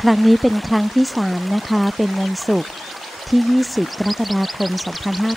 ครั้งนี้เป็นครั้งที่สามนะคะ เป็นวันศุกร์ที่ 20 กรกฎาคม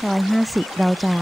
2550 เราจะ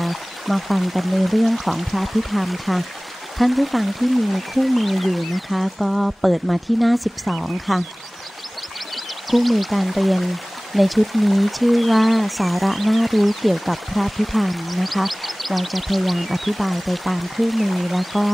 มาฟังกันในเรื่องของพระพิธรรมค่ะ ท่านผู้ฟังที่มีคู่มืออยู่นะคะ ก็เปิดมาที่หน้า 12 ค่ะ คู่มือการเรียนในชุดนี้ชื่อว่าสาระน่ารู้เกี่ยวกับพระพิธรรมนะคะ เราจะพยายามอธิบายไปตามคู่มือแล้วก็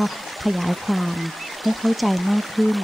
ขยายความให้เข้าใจมากขึ้น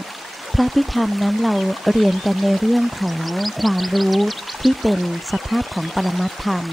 พระพิธรรมนั้นเราเรียนกันในเรื่องของความรู้ที่เป็นสภาพของปรมัตธรรม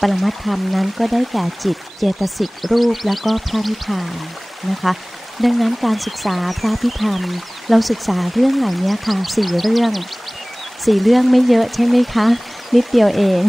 ปรมัตธรรมนั้นก็ได้แก่จิตเจตสิกรูปแล้วก็พระนิพพานนะคะ ดังนั้นการศึกษาพระพิธรรม เราศึกษาเรื่องเหล่านี้ค่ะสี่เรื่องสี่เรื่องไม่เยอะใช่ไหมคะ นิดเดียวเอง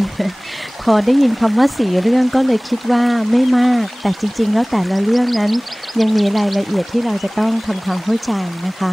พอได้ยินคำว่าสี่เรื่องก็เลยคิดว่าไม่มาก แต่จริง ๆ แล้วแต่ละเรื่องนั้นยังมีรายละเอียดที่เราจะต้องทำความเข้าใจนะคะ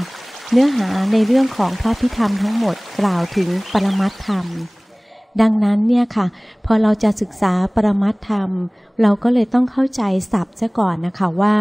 เนื้อหาในเรื่องของพระพิธรรมทั้งหมดกล่าวถึงปรมัตธรรม ดังนั้นเนี่ยค่ะ พอเราจะศึกษาปรมัตธรรม เราก็เลยต้องเข้าใจศัพท์ซะก่อนนะคะว่า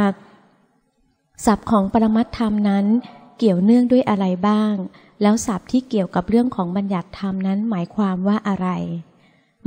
ศัพท์ของปรมัตธรรมนั้นเกี่ยวเนื่องด้วยอะไรบ้าง แล้วศัพท์ที่เกี่ยวกับเรื่องของบัญญัติธรรมนั้นหมายความว่าอะไร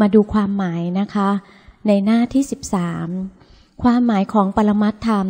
มาดูความหมายนะคะ ในหน้าที่ 13 ความหมายของปรมัตธรรม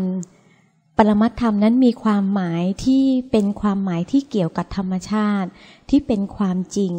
ปรมัตธรรมนั้นมีความหมายที่เป็นความหมายที่เกี่ยวกับธรรมชาติ ที่เป็นความจริง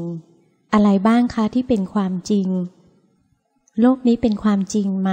อะไรบ้างคะที่เป็นความจริง โลกนี้เป็นความจริงไหม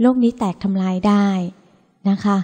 โลกนี้แตกทำลายได้นะคะ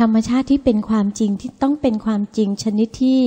ธรรมชาติที่เป็นความจริงที่ต้องเป็นความจริงชนิดที่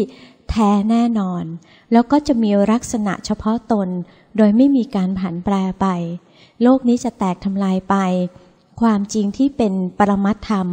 แท้แน่นอน แล้วก็จะมีลักษณะเฉพาะตน โดยไม่มีการผันแปรไป โลกนี้จะแตกทำลายไป ความจริงที่เป็นปรมัตธรรม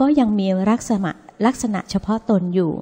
ก็ยังมีลักษณะลักษณะเฉพาะตนอยู่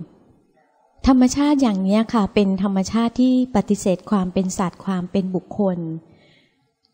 ธรรมชาติอย่างนี้ค่ะ เป็นธรรมชาติที่ปฏิเสธความเป็นสัตว์ความเป็นบุคคล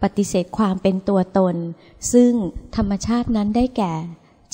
ปฏิเสธความเป็นตัวตน ซึ่งธรรมชาตินั้นได้แก่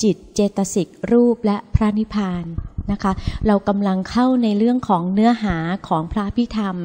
จิตเจตสิกรูปและพระนิพพาน นะคะ เรากำลังเข้าในเรื่องของเนื้อหาของพระพิธรรม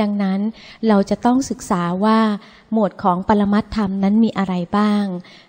ดังนั้นเราจะต้องศึกษาว่าหมวดของปรมัตธรรมนั้นมีอะไรบ้าง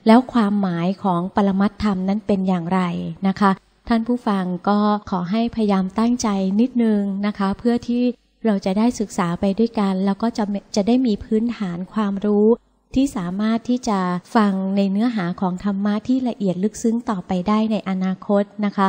แล้วความหมายของปรมัตธรรมนั้นเป็นอย่างไรนะคะ ท่านผู้ฟังก็ขอให้พยายามตั้งใจนิดนึงนะคะ เพื่อที่เราจะได้ศึกษาไปด้วยกัน แล้วก็จะจะได้มีพื้นฐานความรู้ที่สามารถที่จะฟังในเนื้อหาของธรรมะที่ละเอียดลึกซึ้งต่อไปได้ในอนาคตนะคะ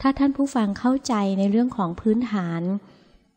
ถ้าท่านผู้ฟังเข้าใจในเรื่องของพื้นฐาน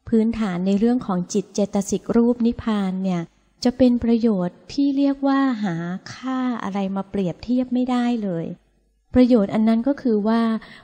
พื้นฐานในเรื่องของจิตเจตสิกรูปนิพพานเนี่ยจะเป็นประโยชน์ที่เรียกว่าหาค่าอะไรมาเปรียบเทียบไม่ได้เลย ประโยชน์อันนั้นก็คือว่า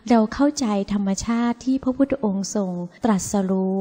เราเข้าใจธรรมชาติที่พระพุทธองค์ทรงตรัสรู้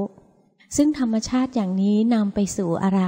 ซึ่งธรรมชาติอย่างนี้นำไปสู่อะไร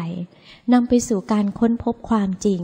นำไปสู่การค้นพบความจริง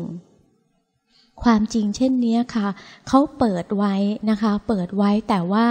ความจริงเช่นนี้ค่ะเขาเปิดไว้นะคะ เปิดไว้แต่ว่า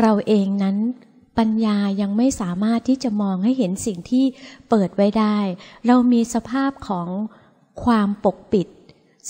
เราเองนั้นปัญญายังไม่สามารถที่จะมองให้เห็นสิ่งที่เปิดไว้ได้ เรามีสภาพของความปกปิด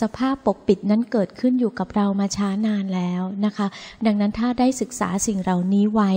สภาพปกปิดนั้นเกิดขึ้นอยู่กับเรามาช้านานแล้วนะคะ ดังนั้นถ้าได้ศึกษาสิ่งเหล่านี้ไว้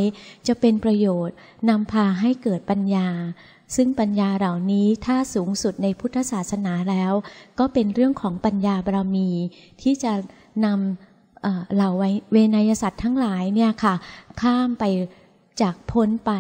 จะเป็นประโยชน์นำพาให้เกิดปัญญา ซึ่งปัญญาเหล่านี้ถ้าสูงสุดในพุทธศาสนาแล้ว ก็เป็นเรื่องของปัญญาบารมี ที่จะนำเหล่าเวนยสัตว์ทั้งหลายเนี่ยค่ะ ข้ามไปจากพ้นไป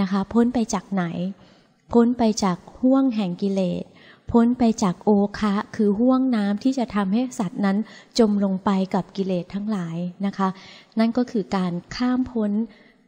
นะคะ พ้นไปจากไหน พ้นไปจากห่วงแห่งกิเลสพ้นไปจากโอคะคือห่วงน้ำที่จะทำให้สัตว์นั้นจมลงไปกับกิเลสทั้งหลายนะคะ นั่นก็คือการข้ามพ้น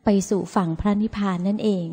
ไปสู่ฝั่งพระนิพพานนั่นเอง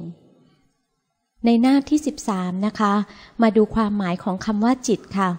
ในหน้าที่ 13 นะคะ มาดูความหมายของคำว่าจิตค่ะ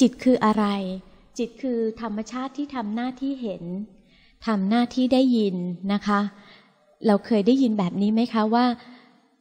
จิตคืออะไร จิตคือธรรมชาติที่ทำหน้าที่เห็นทำหน้าที่ได้ยินนะคะ เราเคยได้ยินแบบนี้ไหมคะว่า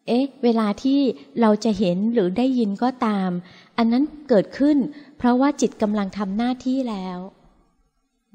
เอ๊ะ เวลาที่เราจะเห็นหรือได้ยินก็ตาม อันนั้นเกิดขึ้น เพราะว่าจิตกำลังทำหน้าที่แล้ว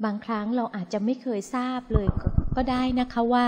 บางครั้งเราอาจจะไม่เคยทราบเลยก็ได้นะคะว่า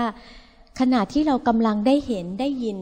ขณะที่เรากำลังได้เห็นได้ยิน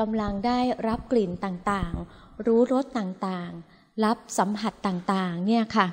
กำลังได้รับกลิ่นต่างๆ รู้รสต่างๆ รับสัมผัสต่างๆ เนี่ยค่ะ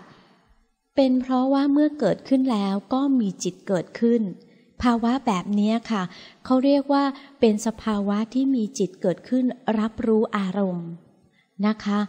เป็นเพราะว่าเมื่อเกิดขึ้นแล้วก็มีจิตเกิดขึ้น ภาวะแบบนี้ค่ะ เขาเรียกว่าเป็นสภาวะที่มีจิตเกิดขึ้นรับรู้อารมณ์นะคะ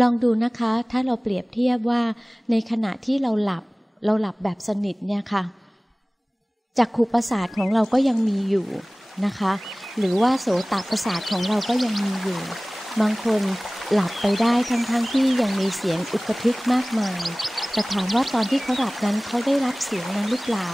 ลองดูนะคะถ้าเราเปรียบเทียบว่าในขณะที่เราหลับเราหลับแบบสนิทเนี่ยค่ะ จักขุประสาทของเราก็ยังมีอยู่นะคะ หรือว่าโสตประสาทของเราก็ยังมีอยู่ บางคนหลับไปได้ทั้งๆทที่ยังมีเสียงอุกทึกมากมาย แต่ถามว่าตอนที่เขาหลับนั้นเขาได้รับเสียงนั้นหรือเปล่า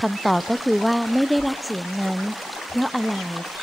คำตอบก็คือว่าไม่ได้รับเสียงนั้น เพราะอะไร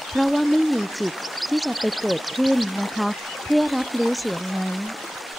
เพราะว่าไม่มีจิตที่จะไปเกิดขึ้นนะคะ เพื่อรับรู้เสียงนั้น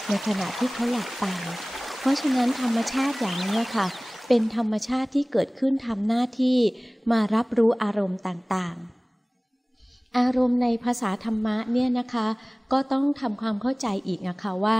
ในขณะที่เขาหลับไป เพราะฉะนั้นธรรมชาติอย่างนี้ค่ะ เป็นธรรมชาติที่เกิดขึ้นทำหน้าที่มารับรู้อารมณ์ต่างๆ อารมณ์ในภาษาธรรมะเนี่ยนะคะ ก็ต้องทำความเข้าใจอีกนะคะว่า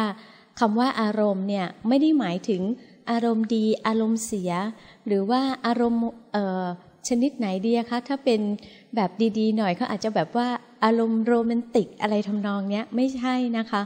คำว่าอารมณ์เนี่ยไม่ได้หมายถึงอารมณ์ดีอารมณ์เสีย หรือว่าอารมณ์ชนิดไหนดีคะถ้าเป็นแบบดีๆ หน่อยเขาอาจจะแบบว่าอารมณ์โรแมนติกอะไรทำนองเนี้ยไม่ใช่นะคะ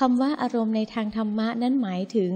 คำว่าอารมณ์ในทางธรรมะนั้นหมายถึง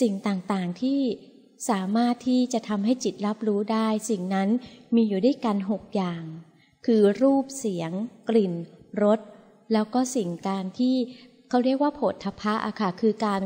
สิ่งต่างๆที่ สามารถที่จะทำให้จิตรับรู้ได้สิ่งนั้นมีอยู่ด้วยกันหกอย่าง คือรูปเสียง กลิ่นรสแล้วก็สิ่งการที่เขาเรียกว่าโผฏฐพะอะค่ะคือการ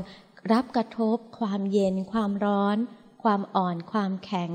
รับกระทบ ความเย็น ความร้อน ความอ่อน ความแข็ง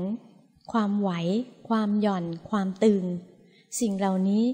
ความไหว ความหย่อน ความตึง สิ่งเหล่านี้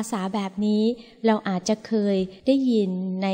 าษาแบบนี้เราอาจจะเคยได้ยินใน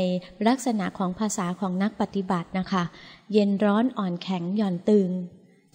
ลักษณะของภาษาของนักปฏิบัตินะคะ เย็นร้อนอ่อนแข็งหย่อนตึง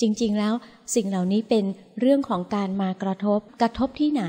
จริงๆแล้วสิ่งเหล่านี้เป็นเรื่องของการมากระทบ กระทบที่ไหน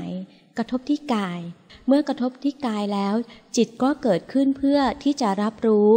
กระทบที่กาย เมื่อกระทบที่กายแล้ว จิตก็เกิดขึ้นเพื่อที่จะรับรู้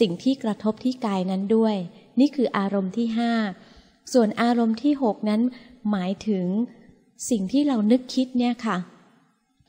สิ่งที่กระทบที่กายนั้นด้วย นี่คืออารมณ์ที่ห้าส่วนอารมณ์ที่หกนั้นหมายถึงสิ่งที่เรานึกคิดเนี่ยค่ะ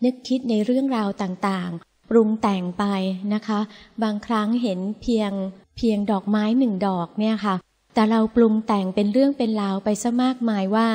นึกคิดในเรื่องราวต่างๆ ปรุงแต่งไปนะคะ บางครั้งเห็นเพียงเพียงดอกไม้หนึ่งดอกเนี่ยค่ะ แต่เราปรุงแต่งเป็นเรื่องเป็นราวไปซะมากมายว่า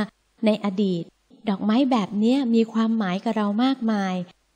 ในอดีต ดอกไม้แบบนี้มีความหมายกับเรามากมาย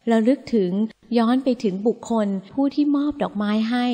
เราลึกถึงย้อนไปถึงบุคคลผู้ที่มอบดอกไม้ให้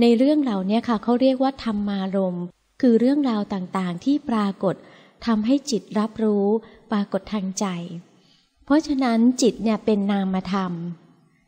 ในเรื่องเหล่านี้ค่ะเขาเรียกว่าธรรมารมคือเรื่องราวต่างๆที่ปรากฏทำให้จิตรับรู้ ปรากฏทางใจ ราะฉะนั้นจิตเนี่ยเป็นนามธรรม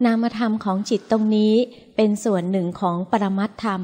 นามธรรมของจิตตรงนี้เป็นส่วนหนึ่งของปรมัตธรรม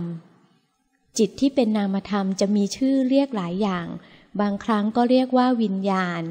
จิตที่เป็นนามธรรมจะมีชื่อเรียกหลายอย่าง บางครั้งก็เรียกว่าวิญญาณ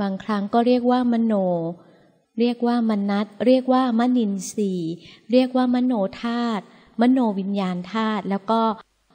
บางครั้งก็เรียกว่ามโน เรียกว่ามนัตเรียกว่ามนินทรีเรียกว่ามโนธาตุมโนวิญญาณธาตุแล้วก็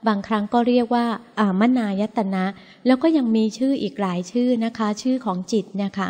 บางครั้งก็เรียกว่าอามนายตนะ แล้วก็ยังมีชื่ออีกหลายชื่อนะคะ ชื่อของจิตเนี่ยค่ะ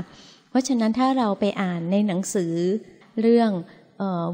เพราะฉะนั้นถ้าเราไปอ่านในหนังสือเรื่อง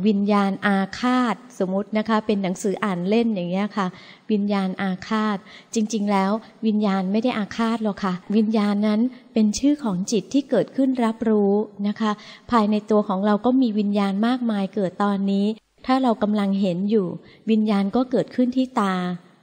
วิญญาณอาฆาตสมมตินะคะเป็นหนังสืออ่านเล่นอย่างเงี้ยค่ะ วิญญาณอาฆาต จริง ๆ แล้ววิญญาณไม่ได้อาฆาตหรอกค่ะ วิญญาณนั้นเป็นชื่อของจิตที่เกิดขึ้นรับรู้นะคะ ภายในตัวของเราก็มีวิญญาณมากมายเกิดตอนนี้ ถ้าเรากำลังเห็นอยู่ วิญญาณก็เกิดขึ้นที่ตา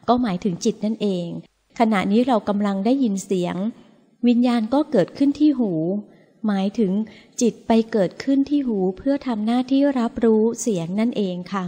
ก็หมายถึงจิตนั่นเอง ขณะนี้เรากำลังได้ยินเสียง วิญญาณก็เกิดขึ้นที่หู หมายถึงจิตไปเกิดขึ้นที่หูเพื่อทำหน้าที่รับรู้เสียงนั่นเองค่ะ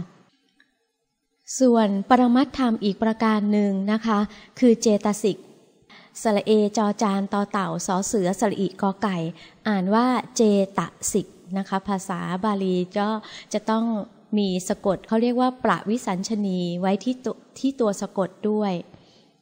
ส่วนปรมัตธรรมอีกประการหนึ่งนะคะ คือเจตสิกสระเอจอจานต่อเต่าสอเสือสระอีกอไก่ อ่านว่าเจตสิกนะคะ ภาษาบาลีก็จะต้องมีสะกดเขาเรียกว่าประวิสัญชนีไว้ที่ตัวที่ตัวสะกดด้วย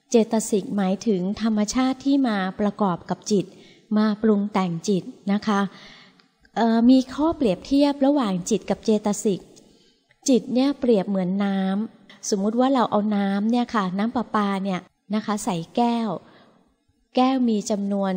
เจตสิกหมายถึงธรรมชาติที่มาประกอบกับจิต มาปรุงแต่งจิตนะคะมีข้อเปรียบเทียบระหว่างจิตกับเจตสิก จิตเนี่ยเปรียบเหมือนน้ำสมมุติว่าเราเอาน้ำเนี่ยค่ะ น้ำประปาเนี่ยนะคะใส่แก้ว แก้วมีจำนวน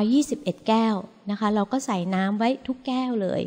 121 แก้วนะคะ เราก็ใส่น้ำไว้ทุกแก้วเลย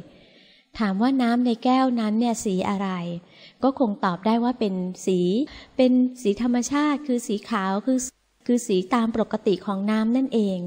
ถามว่าน้ำในแก้วนั้นเนี่ยสีอะไร ก็คงตอบได้ว่าเป็นสี เป็นสีธรรมชาติ คือสีขาวคือ คือสีตามปกติของน้ำนั่นเอง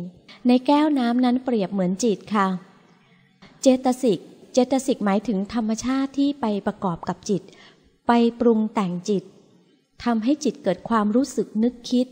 ในแก้วน้ำนั้นเปรียบเหมือนจิตค่ะ เจตสิก เจตสิกหมายถึงธรรมชาติที่ไปประกอบกับจิต ไปปรุงแต่งจิตทำให้จิตเกิดความรู้สึกนึกคิด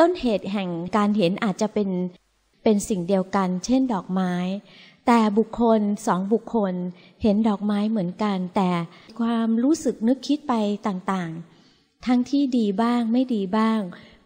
ต้นเหตุแห่งการเห็นอาจจะเป็นเป็นสิ่งเดียวกัน เช่นดอกไม้ แต่บุคคลสองบุคคลเห็นดอกไม้เหมือนกัน แต่ความรู้สึกนึกคิดไปต่างๆ ทั้งที่ดีบ้างไม่ดีบ้าง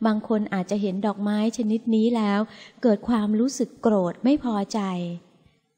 บางคนอาจจะเห็นดอกไม้ชนิดนี้แล้ว เกิดความรู้สึกโกรธไม่พอใจ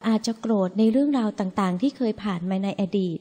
อาจจะโกรธในเรื่องราวต่างๆ ที่เคยผ่านมาในอดีต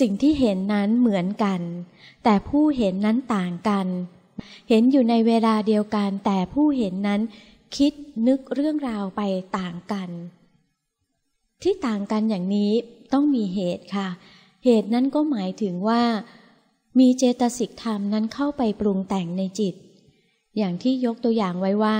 สิ่งที่เห็นนั้นเหมือนกัน แต่ผู้เห็นนั้นต่างกัน เห็นอยู่ในเวลาเดียวกัน แต่ผู้เห็นนั้นคิดนึกเรื่องราวไปต่างกัน ที่ต่างกันอย่างนี้ต้องมีเหตุค่ะ เหตุนั้นก็หมายถึงว่า มีเจตสิกธรรมนั้นเข้าไปปรุงแต่งในจิต อย่างที่ยกตัวอย่างไว้ว่า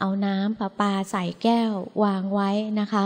เอาน้ำประปาใส่แก้ว วางไว้นะคะ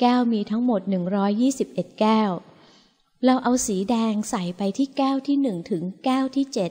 แก้วมีทั้งหมด 121 แก้ว เราเอาสีแดงใส่ไปที่แก้วที่หนึ่งถึงแก้วที่เจ็ด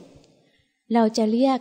เราจะเรียก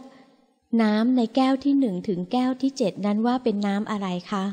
น้ำในแก้วที่หนึ่งถึงแก้วที่เจ็ดนั้นว่าเป็นน้ำอะไรคะ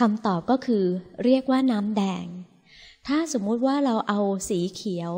คำตอบก็คือ เรียกว่าน้ำแดง ถ้าสมมุติว่าเราเอาสีเขียว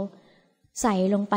ใส่ลงไป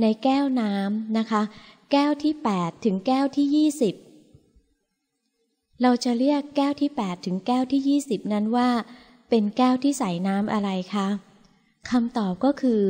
ในแก้วน้ำนะคะ แก้วที่ 8 ถึงแก้วที่ 20 เราจะเรียกแก้วที่ 8 ถึงแก้วที่ 20 นั้นว่า เป็นแก้วที่ใส่น้ำอะไรคะคำตอบก็คือ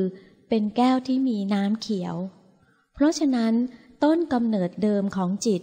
เป็นแก้วที่มีน้ำเขียว เพราะฉะนั้นต้นกำเนิดเดิมของจิต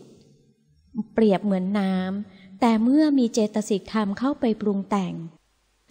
เปรียบเหมือนน้ำแต่เมื่อมีเจตสิกธรรมเข้าไปปรุงแต่ง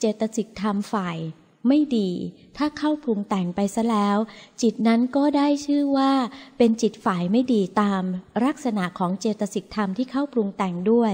เจตสิกธรรมฝ่าย ไม่ดี ถ้าเข้าปรุงแต่งไปซะแล้ว จิตนั้นก็ได้ชื่อว่า เป็นจิตฝ่ายไม่ดีตามลักษณะของเจตสิกธรรมที่เข้าปรุงแต่งด้วย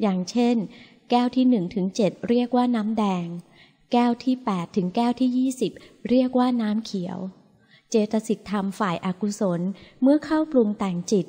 อย่างเช่น แก้วที่หนึ่งถึงเจ็ดเรียกว่าน้ำแดง แก้วที่8ถึงแก้วที่ 20 เรียกว่าน้ำเขียว เจตสิกธรรมฝ่ายอากุศลเมื่อเข้าปรุงแต่งจิต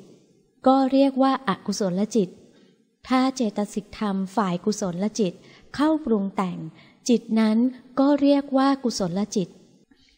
ก็เรียกว่าอากุศลจิต ถ้าเจตสิกธรรมฝ่ายกุศลจิตเข้าปรุงแต่ง จิตนั้นก็เรียกว่ากุศลจิต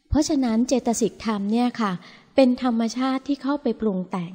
เพราะฉะนั้นเจตสิกธรรมเนี่ยค่ะ เป็นธรรมชาติที่เข้าไปปรุงแต่ง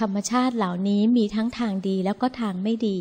ธรรมชาติเหล่านี้มีทั้งทางดีแล้วก็ทางไม่ดี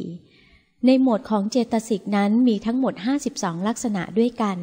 ในหมวดของเจตสิกนั้นมีทั้งหมด 52 ลักษณะด้วยกัน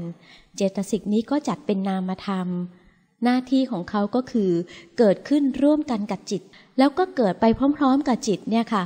เจตสิกนี้ก็จัดเป็นนามธรรม หน้าที่ของเขาก็คือ เกิดขึ้นร่วมกันกับจิต แล้วก็เกิดไปพร้อม ๆ กับจิตเนี่ยค่ะ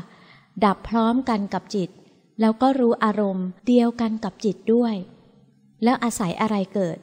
ดับพร้อมกันกับจิต แล้วก็รู้อารมณ์เดียวกันกับจิตด้วย แล้วอาศัยอะไรเกิด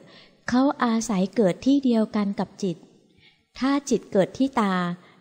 เขาอาศัยเกิดที่เดียวกันกับจิต ถ้าจิตเกิดที่ตา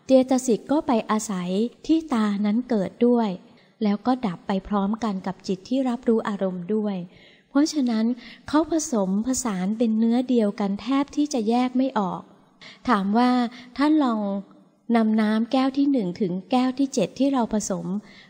เจตสิกก็ไปอาศัยที่ตานั้นเกิดด้วย แล้วก็ดับไปพร้อมกันกับจิตที่รับรู้อารมณ์ด้วย เพราะฉะนั้นเขาผสมผสานเป็นเนื้อเดียวกันแทบที่จะแยกไม่ออก ถามว่าท่านลองนำน้ำแก้วที่หนึ่งถึงแก้วที่เจ็ดที่เราผสม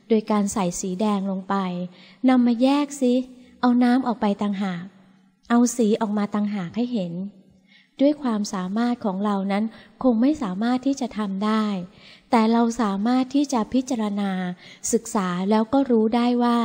โดยการใส่สีแดงลงไปนำมาแยกซิ เอาน้ำออกไปต่างหาก เอาสีออกมาต่างหากให้เห็น ด้วยความสามารถของเรานั้นคงไม่สามารถที่จะทำได้ แต่เราสามารถที่จะพิจารณา ศึกษาแล้วก็รู้ได้ว่า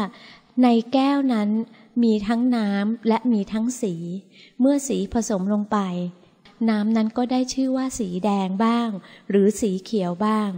ในแก้วนั้นมีทั้งน้ำและมีทั้งสี เมื่อสีผสมลงไป น้ำนั้นก็ได้ชื่อว่าสีแดงบ้าง หรือสีเขียวบ้าง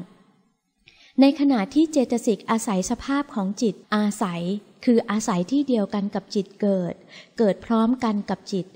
ในขณะที่เจตสิกอาศัยสภาพของจิตอาศัย คืออาศัยที่เดียวกันกับจิตเกิด เกิดพร้อมกันกับจิต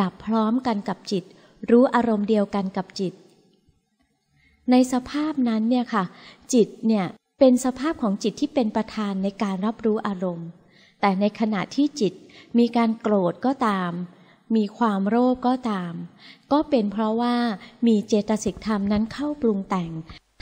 ดับพร้อมกันกับจิต รู้อารมณ์เดียวกันกับจิต ในสภาพนั้นเนี่ยค่ะ จิตเนี่ยเป็นสภาพของจิตที่เป็นประธานในการรับรู้อารมณ์ แต่ในขณะที่จิตมีการโกรธก็ตาม มีความโลภก็ตาม ก็เป็นเพราะว่ามีเจตสิกธรรมนั้นเข้าปรุงแต่ง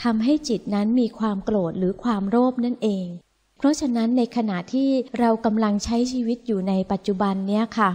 ทำให้จิตนั้นมีความโกรธหรือความโลภนั่นเอง เพราะฉะนั้นในขณะที่เรากำลังใช้ชีวิตอยู่ในปัจจุบันเนี้ยค่ะ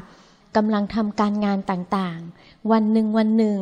กำลังทำการงานต่างๆ วันหนึ่งวันหนึ่ง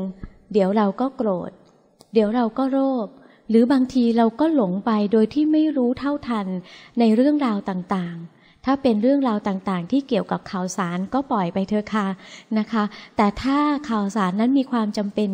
เดี๋ยวเราก็โกรธ เดี๋ยวเราก็โลภหรือบางทีเราก็หลงไปโดยที่ไม่รู้เท่าทันในเรื่องราวต่างๆถ้าเป็นเรื่องราวต่างๆ ที่เกี่ยวกับข่าวสารก็ปล่อยไปเถอะค่ะนะคะ แต่ถ้าข่าวสารนั้นมีความจำเป็น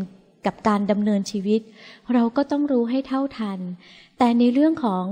กับการดำเนินชีวิต เราก็ต้องรู้ให้เท่าทัน แต่ในเรื่องของ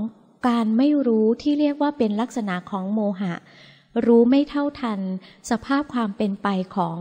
การไม่รู้ที่เรียกว่าเป็นลักษณะของโมหะ รู้ไม่เท่าทัน สภาพความเป็นไปของ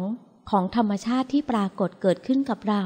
ของธรรมชาติที่ปรากฏเกิดขึ้นกับเรา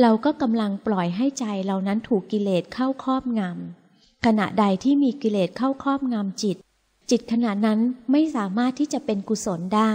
เราก็กำลังปล่อยให้ใจเรานั้นถูกกิเลสเข้าครอบงำขณะใดที่มีกิเลสเข้าครอบงำจิต จิตขณะนั้นไม่สามารถที่จะเป็นกุศลได้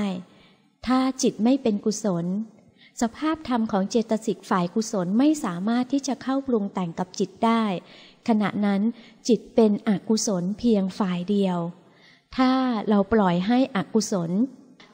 ถ้าจิตไม่เป็นกุศล สภาพธรรมของเจตสิกฝ่ายกุศลไม่สามารถที่จะเข้าปรุงแต่งกับจิตได้ ขณะนั้นจิตเป็นอกุศลเพียงฝ่ายเดียว ถ้าเราปล่อยให้อกุศล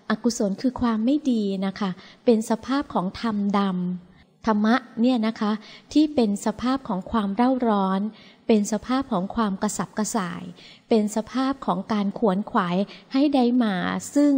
อกุศลคือความไม่ดีนะคะ เป็นสภาพของธรรมดำธรรมะเนี่ยนะคะที่เป็นสภาพของความเร่าร้อน เป็นสภาพของความกระสับกระส่าย เป็นสภาพของการขวนขวายให้ได้มาซึ่ง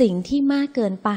สิ่งที่มากเกินไป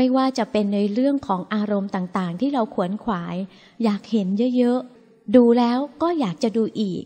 ไม่ว่าจะเป็นในเรื่องของอารมณ์ต่างๆ ที่เราขวนขวาย อยากเห็นเยอะๆ ดูแล้วก็อยากจะดูอีก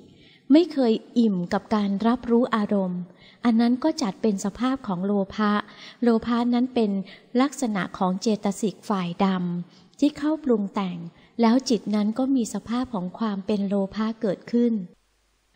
ไม่เคยอิ่มกับการรับรู้อารมณ์ อันนั้นก็จัดเป็นสภาพของโลภะ โลภะนั้นเป็นลักษณะของเจตสิกฝ่ายดำที่เข้าปรุงแต่ง แล้วจิตนั้นก็มีสภาพของความเป็นโลภะเกิดขึ้น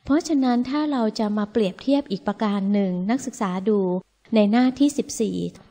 เพราะฉะนั้นถ้าเราจะมาเปรียบเทียบอีกประการหนึ่งนักศึกษาดูในหน้าที่ 14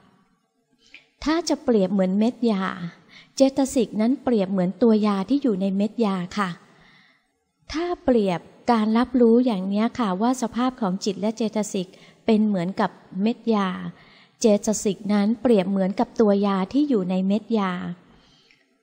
ถ้าจะเปรียบเหมือนเม็ดยา เจตสิกนั้นเปรียบเหมือนตัวยาที่อยู่ในเม็ดยาค่ะ ถ้าเปรียบการรับรู้อย่างนี้ค่ะว่าสภาพของจิตและเจตสิกเป็นเหมือนกับเม็ดยา เจตสิกนั้นเปรียบเหมือนกับตัวยาที่อยู่ในเม็ดยา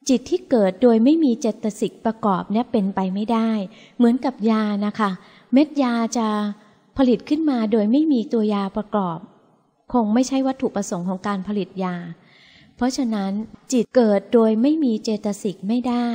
จิตที่เกิดโดยไม่มีเจตสิกประกอบเนี่ยเป็นไปไม่ได้ เหมือนกับยานะคะ เม็ดยาจะผลิตขึ้นมาโดยไม่มีตัวยาประกอบ คงไม่ใช่วัตถุประสงค์ของการผลิตยา ราะฉะนั้นจิตเกิดโดยไม่มีเจตสิกไม่ได้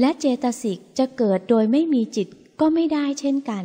และเจตสิกจะเกิดโดยไม่มีจิตก็ไม่ได้เช่นกัน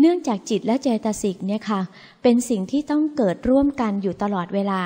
เนื่องจากจิตและเจตสิกเนี่ยค่ะ เป็นสิ่งที่ต้องเกิดร่วมกันอยู่ตลอดเวลา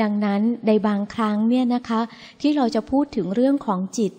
ดังนั้นในบางครั้งเนี่ยนะคะ ที่เราจะพูดถึงเรื่องของจิต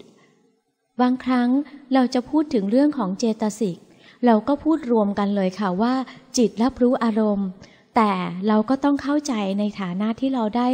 บางครั้งเราจะพูดถึงเรื่องของเจตสิกเราก็พูดรวมกันเลยค่ะว่า จิตรับรู้อารมณ์ แต่เราก็ต้องเข้าใจในฐานะที่เราได้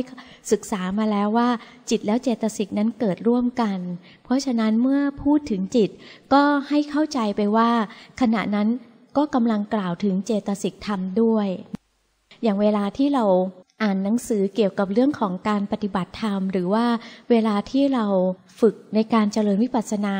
ศึกษามาแล้วว่า จิตแล้วเจตสิกนั้นเกิดร่วมกัน เพราะฉะนั้นเมื่อพูดถึงจิต ก็ให้เข้าใจไปว่า ขณะนั้นก็กำลังกล่าวถึงเจตสิกธรรมด้วย อย่างเวลาที่เราอ่านหนังสือเกี่ยวกับเรื่องของการปฏิบัติธรรม หรือว่าเวลาที่เราฝึกในการเจริญวิปัสสนา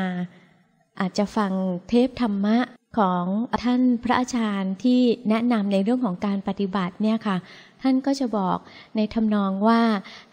อาจจะฟังเทพธรรมะ ของท่านพระอาจารย์ที่แนะนำในเรื่องของการปฏิบัติเนี่ยค่ะ ท่านก็จะบอกในทำนองว่า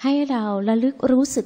ให้เราระลึกรู้สึก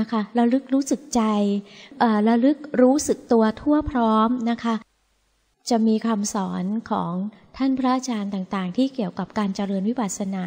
นะคะระลึกรู้สึกใจระลึกรู้สึกตัวทั่วพร้อมนะคะ จะมีคำสอนของท่านพระอาจารย์ต่างๆ ที่เกี่ยวกับการเจริญวิปัสสนา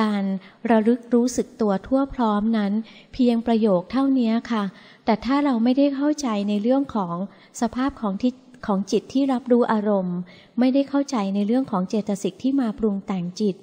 การระลึกรู้สึกตัวทั่วพร้อมนั้น เพียงประโยคเท่านี้ค่ะ แต่ถ้าเราไม่ได้เข้าใจในเรื่องของสภาพของที่ ของจิตที่รับรู้อารมณ์ ไม่ได้เข้าใจในเรื่องของเจตสิกที่มาปรุงแต่งจิต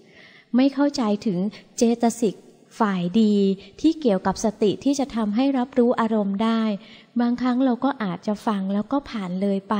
ไม่เข้าใจถึงเจตสิกฝ่ายดีที่เกี่ยวกับสติที่จะทำให้รับรู้อารมณ์ได้ บางครั้งเราก็อาจจะฟังแล้วก็ผ่านเลยไป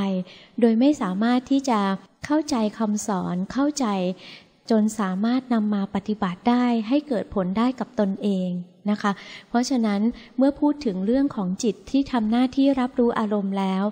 โดยไม่สามารถที่จะเข้าใจคำสอนเข้าใจ จนสามารถนำมาปฏิบัติได้ให้เกิดผลได้กับตนเองนะคะ เพราะฉะนั้นเมื่อพูดถึงเรื่องของจิตที่ทำหน้าที่รับรู้อารมณ์แล้ว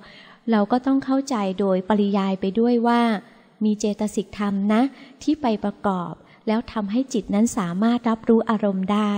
เราก็ต้องเข้าใจโดยปริยายไปด้วยว่า มีเจตสิกธรรมนะ ที่ไปประกอบ แล้วทำให้จิตนั้นสามารถรับรู้อารมณ์ได้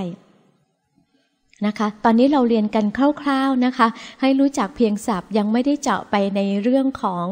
นะคะ ตอนนี้เราเรียนกันคร่าวๆนะคะ ให้รู้จักเพียงศัพท์ยังไม่ได้เจาะไปในเรื่องของ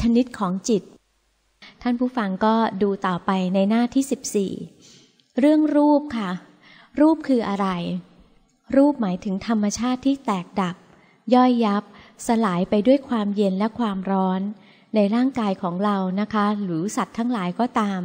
ชนิดของจิต ท่านผู้ฟังก็ดูต่อไปในหน้าที่ 14 เรื่องรูปค่ะ รูปคืออะไร รูปหมายถึงธรรมชาติที่แตกดับ ย่อยยับ สลายไปด้วยความเย็นและความร้อน ในร่างกายของเรานะคะ หรือสัตว์ทั้งหลายก็ตาม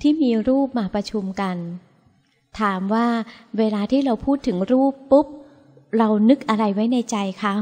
ที่มีรูปมาประชุมกัน ถามว่าเวลาที่เราพูดถึงรูปปุ๊บ เรานึกอะไรไว้ในใจคะ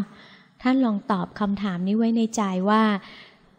ท่านลองตอบคำถามนี้ไว้ในใจว่า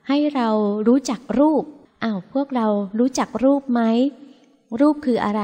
ให้เรารู้จักรูปอ้าวพวกเรารู้จักรูปไหมรูปคืออะไร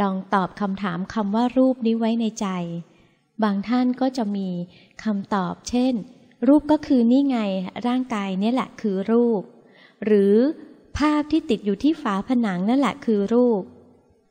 ลองตอบคำถามคำว่ารูปนี้ไว้ในใจ บางท่านก็จะมีคำตอบ เช่น รูปก็คือนี่ไงร่างกายนี่แหละคือรูป หรือภาพที่ติดอยู่ที่ฝาผนังนั่นแหละคือรูป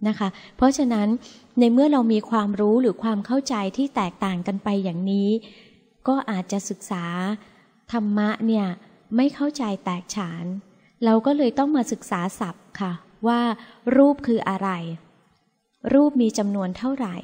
นะคะ เพราะฉะนั้นในเมื่อเรามีความรู้หรือความเข้าใจที่แตกต่างกันไปอย่างนี้ ก็อาจจะศึกษา ธรรมะเนี่ยไม่เข้าใจแตกฉาน เราก็เลยต้องมาศึกษาศัพท์ค่ะ ว่ารูปคืออะไร รูปมีจำนวนเท่าไหร่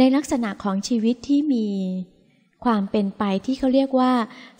ในลักษณะของชีวิตที่มีความเป็นไปที่เขาเรียกว่า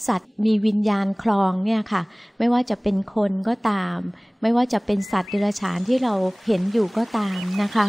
สัตว์มีวิญญาณคลองเนี่ยค่ะ ไม่ว่าจะเป็นคนก็ตาม ไม่ว่าจะเป็นสัตว์เดรัจฉานที่เราเห็นอยู่ก็ตามนะคะ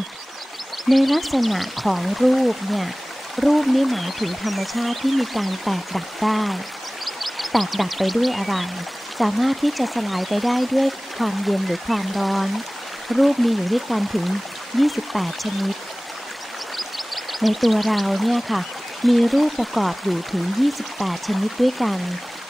ในลักษณะของรูปเนี่ยรูปนี้หมายถึงธรรมชาติที่มีการแตกดับได้ แตกดับไปด้วยอะไร สามารถที่จะสลายไปได้ด้วยความเย็นหรือความร้อน รูปมีอยู่ด้วยกันถึง 28 ชนิด ในตัวเราเนี่ยค่ะ มีรูปประกอบอยู่ถึง 28 ชนิดด้วยกัน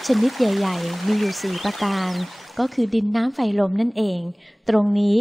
ชนิดใหญ่ ๆ มีอยู่ 4 ประการ ก็คือดินน้ำไฟลมนั่นเอง ตรงนี้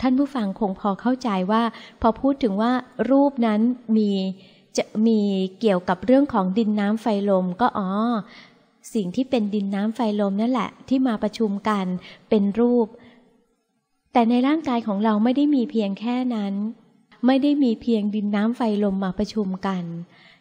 ท่านผู้ฟังคงพอเข้าใจว่า พอพูดถึงว่ารูปนั้นมีจะมีเกี่ยวกับเรื่องของดินน้ำไฟลมก็อ๋อสิ่งที่เป็นดินน้ำไฟลมนั่นแหละ ที่มาประชุมกันเป็นรูป แต่ในร่างกายของเราไม่ได้มีเพียงแค่นั้น ไม่ได้มีเพียงดินน้ำไฟลมมาประชุมกัน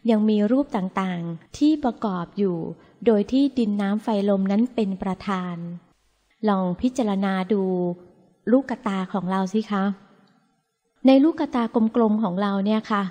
ยังมีรูปต่างๆ ที่ประกอบอยู่ โดยที่ดินน้ำไฟลมนั้นเป็นประธาน ลองพิจารณาดู ลูกกตาของเราสิคะ ในลูกกตากลมๆของเราเนี่ยค่ะ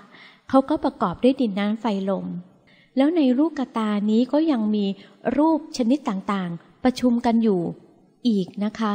เขาก็ประกอบด้วยดินน้ำไฟลม แล้วในรูปกตานี้ก็ยังมีรูปชนิดต่างๆ ประชุมกันอยู่อีกนะคะ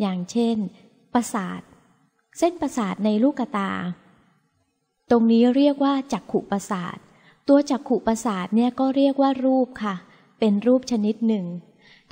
อย่างเช่น ประสาท เส้นประสาทในลูกตา ตรงนี้เรียกว่าจักขุประสาท ตัวจักขุประสาทเนี่ยก็เรียกว่ารูปค่ะ เป็นรูปชนิดหนึ่ง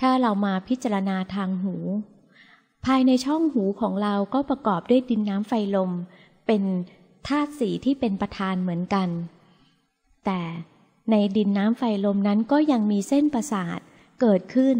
ถ้าเรามาพิจารณาทางหู ภายในช่องหูของเราก็ประกอบด้วยดินน้ำไฟลม เป็นธาตุสีที่เป็นประธานเหมือนกัน แต่ในดินน้ำไฟลมนั้นก็ยังมีเส้นประสาทเกิดขึ้น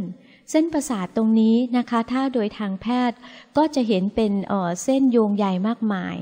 เส้นประสาทตรงนี้นะคะ ถ้าโดยทางแพทย์ก็จะเห็นเป็นเเส้นโยงใหญ่มากมาย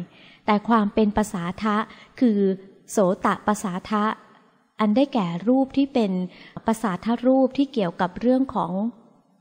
แต่ความเป็นภาษาทะคือโสตะภาษาทะ อันได้แก่รูปที่เป็นภาษาทรูปที่เกี่ยวกับเรื่องของ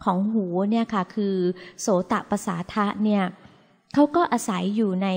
ของหูเนี่ยค่ะคือโสตะภาษาทะเนี่ยเขาก็อาศัยอยู่ใน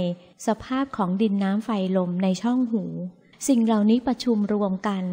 สภาพของดินน้ำไฟลมในช่องหู สิ่งเหล่านี้ประชุมรวมกัน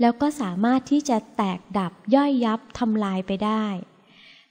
แล้วก็สามารถที่จะแตกดับย่อยยับทำลายไปได้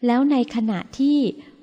แล้วในขณะที่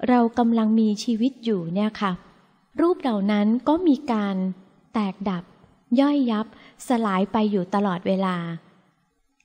เรากำลังมีชีวิตอยู่เนี่ยค่ะ รูปเหล่านั้นก็มีการแตกดับ ย่อยยับ สลายไปอยู่ตลอดเวลา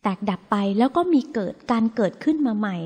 แตกดับไปแล้วก็มีเกิดการเกิดขึ้นมาใหม่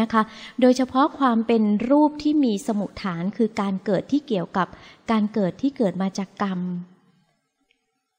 นะคะ โดยเฉพาะความเป็นรูปที่มีสมุฐานคือการเกิดที่เกี่ยวกับการเกิดที่เกิดมาจากกรรม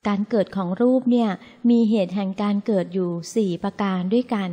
การเกิดของรูปเนี่ยมีเหตุแห่งการเกิดอยู่สี่ประการด้วยกัน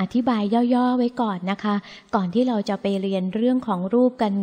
อธิบายย่อๆไว้ก่อนนะคะ ก่อนที่เราจะไปเรียนเรื่องของรูปกัน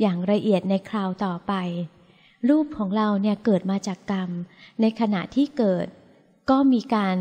อย่างละเอียดในคราวต่อไป รูปของเราเนี่ยเกิดมาจากกรรม ในขณะที่เกิด ก็มีการ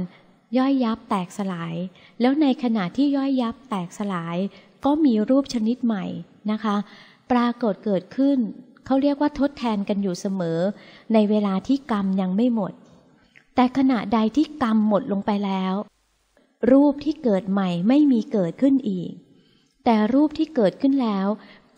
ย่อยยับแตกสลาย แล้วในขณะที่ย่อยยับแตกสลาย ก็มีรูปชนิดใหม่นะคะ ปรากฏเกิดขึ้น เขาเรียกว่าทดแทนกันอยู่เสมอ ในเวลาที่กรรมยังไม่หมด แต่ขณะใดที่กรรมหมดลงไปแล้ว รูปที่เกิดใหม่ไม่มีเกิดขึ้นอีก แต่รูปที่เกิดขึ้นแล้ว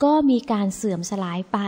ก็มีการเสื่อมสลายไป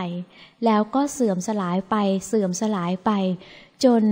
แล้วก็เสื่อมสลายไป เสื่อมสลายไป จน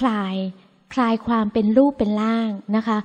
คลายคลายความเป็นรูปเป็นร่างนะคะ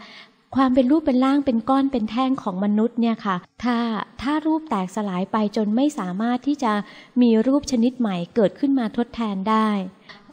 ความเป็นรูปเป็นร่างเป็นก้อนเป็นแท่งของมนุษย์เนี่ยค่ะ ถ้าถ้ารูปแตกสลายไปจนไม่สามารถที่จะมีรูปชนิดใหม่เกิดขึ้นมาทดแทนได้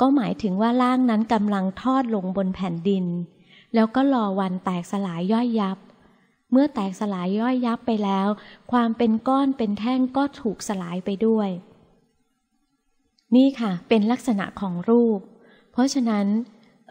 ก็หมายถึงว่าร่างนั้นกำลังทอดลงบนแผ่นดิน แล้วก็รอวันแตกสลายย่อยยับ เมื่อแตกสลายย่อยยับไปแล้ว ความเป็นก้อนเป็นแท่งก็ถูกสลายไปด้วย นี่ค่ะ เป็นลักษณะของรูป เพราะฉะนั้น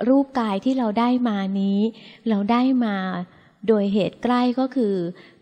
รูปกายที่เราได้มานี้ เราได้มาโดยเหตุใกล้ก็คือ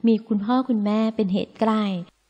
มีคุณพ่อคุณแม่เป็นเหตุใกล้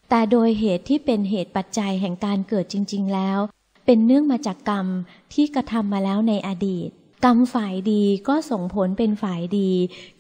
แต่โดยเหตุที่เป็นเหตุปัจจัยแห่งการเกิดจริง ๆ แล้ว เป็นเนื่องมาจากกรรมที่กระทำมาแล้วในอดีต กรรมฝ่ายดีก็ส่งผลเป็นฝ่ายดี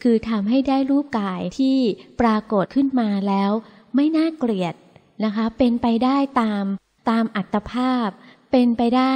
คือทำให้ได้รูปกายที่ปรากฏขึ้นมาแล้ว ไม่น่าเกลียดนะคะ เป็นไปได้ตามตามอัตภาพ เป็นไปได้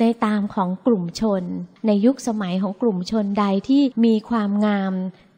ในตามของกลุ่มชน ในยุคสมัยของกลุ่มชนใดที่มีความงาม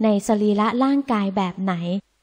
ในสรีระร่างกายแบบไหน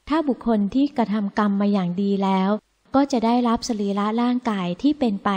ถ้าบุคคลที่กระทำกรรมมาอย่างดีแล้ว ก็จะได้รับสรีระร่างกายที่เป็นไป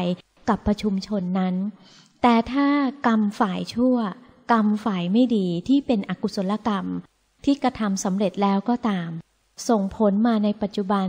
กับประชุมชนนั้น แต่ถ้ากรรมฝ่ายชั่ว กรรมฝ่ายไม่ดีที่เป็นอกุศลกรรม ที่กระทำสำเร็จแล้วก็ตาม ส่งผลมาในปัจจุบัน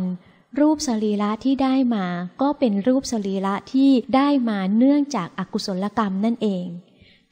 รูปสรีระที่ได้มา ก็เป็นรูปสรีระที่ได้มาเนื่องจากอากุศลกรรมนั่นเอง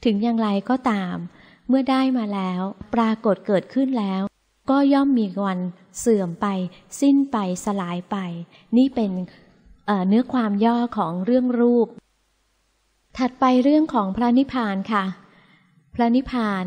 ถึงอย่างไรก็ตาม เมื่อได้มาแล้ว ปรากฏเกิดขึ้นแล้ว ก็ย่อมมีวันเสื่อมไป สิ้นไปสลายไป นี่เป็นเเนื้อความย่อของเรื่องรูป ถัดไปเรื่องของพระนิพพานค่ะ พระนิพพาน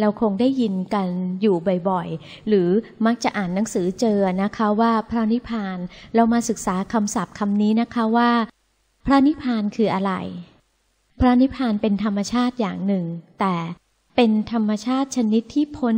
เราคงได้ยินกันอยู่บ่อยๆ หรือมักจะอ่านหนังสือเจอนะคะว่าพระนิพพาน เรามาศึกษาคำศัพท์คำนี้นะคะว่า พระนิพพานคืออะไร พระนิพพานเป็นธรรมชาติอย่างหนึ่ง แต่เป็นธรรมชาติชนิดที่พ้น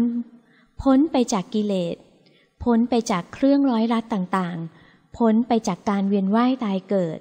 พ้นไปจากกิเลส พ้นไปจากเครื่องร้อยรัดต่างๆ พ้นไปจากการเวียนว่ายตายเกิด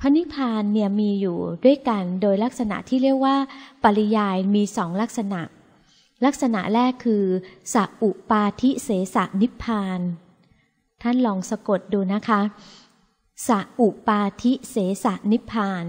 พระนิพพานเนี่ยมีอยู่ด้วยกันโดยลักษณะที่เรียกว่า ปริยายมีสองลักษณะ ลักษณะแรกคือสัอุปาทิเสสนิพพาน ท่านลองสะกดดูนะคะสัอุปาทิเสสนิพพาน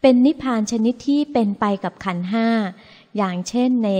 เป็นนิพพานชนิดที่เป็นไปกับขันห้า อย่างเช่นใน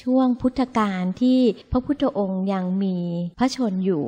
ช่วงพุทธกาลที่พระพุทธองค์ยังมีพระชนอยู่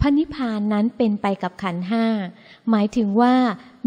พระนิพพานนั้นเป็นไปกับขันห้า หมายถึงว่า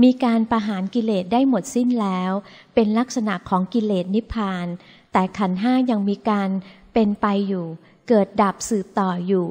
มีการประหารกิเลสได้หมดสิ้นแล้ว เป็นลักษณะของกิเลสนิพพาน แต่ขันห้ายังมีการเป็นไปอยู่ เกิดดับสืบต่ออยู่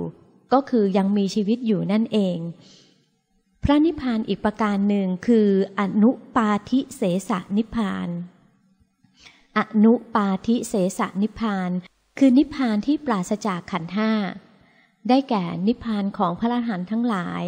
ก็คือยังมีชีวิตอยู่นั่นเอง พระนิพพานอีกประการหนึ่งคืออนุปาทิเสสนิพพาน อนุปาทิเสสนิพพาน คือนิพพานที่ปราศจากขันห้าได้แก่นิพพานของพระอรหันต์ทั้งหลาย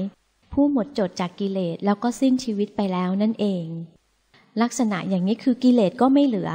ผู้หมดจดจากกิเลสแล้วก็สิ้นชีวิตไปแล้วนั่นเอง ลักษณะอย่างนี้คือกิเลสก็ไม่เหลือ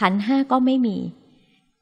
ขันห้าก็ไม่มี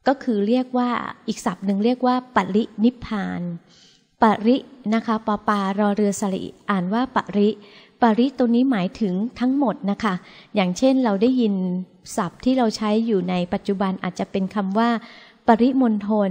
ก็คือเรียกว่าอีกศัพท์หนึ่งเรียกว่าปรินิพานปรินะคะปปารอเรือสลิอ่านว่าปริปริตัวนี้หมายถึงทั้งหมดนะคะ อย่างเช่นเราได้ยินศัพท์ที่เราใช้อยู่ในปัจจุบันอาจจะเป็นคำว่า ปริมณฑล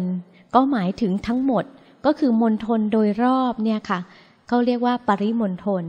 ก็หมายถึงทั้งหมด ก็คือมณฑลโดยรอบเนี่ยค่ะเขาเรียกว่า ปริมณฑล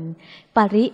ปริ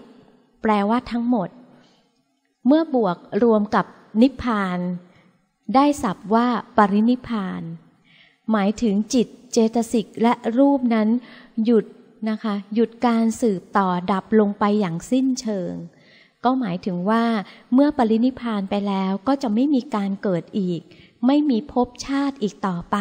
แปลว่าทั้งหมด เมื่อบวกรวมกับ นิพพาน ได้ศัพท์ว่าปรินิพพาน หมายถึงจิตเจตสิกและรูปนั้น หยุดนะคะ หยุดการสืบต่อดับลงไปอย่างสิ้นเชิง ก็หมายถึงว่าเมื่อปรินิพานไปแล้วก็จะไม่มีการเกิดอีก ไม่มีภพชาติอีกต่อไป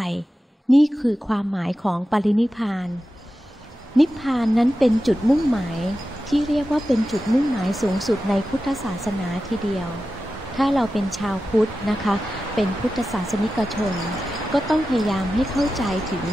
นี่คือความหมายของปรินิพาน นิพพานนั้นเป็นจุดมุ่งหมายที่เรียกว่าเป็นจุดมุ่งหมายสูงสุดในพุทธศาสนาทีเดียว ถ้าเราเป็นชาวพุทธนะคะ เป็นพุทธศาสนิกชน ก็ต้องพยายามให้เข้าใจถึง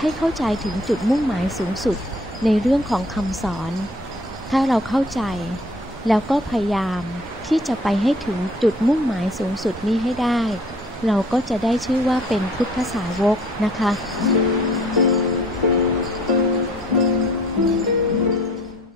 ให้เข้าใจถึงจุดมุ่งหมายสูงสุดในเรื่องของคำสอน ถ้าเราเข้าใจ แล้วก็พยายามที่จะไปให้ถึงจุดมุ่งหมายสูงสุดนี้ให้ได้ เราก็จะได้ชื่อว่าเป็นพุทธสาวกนะคะ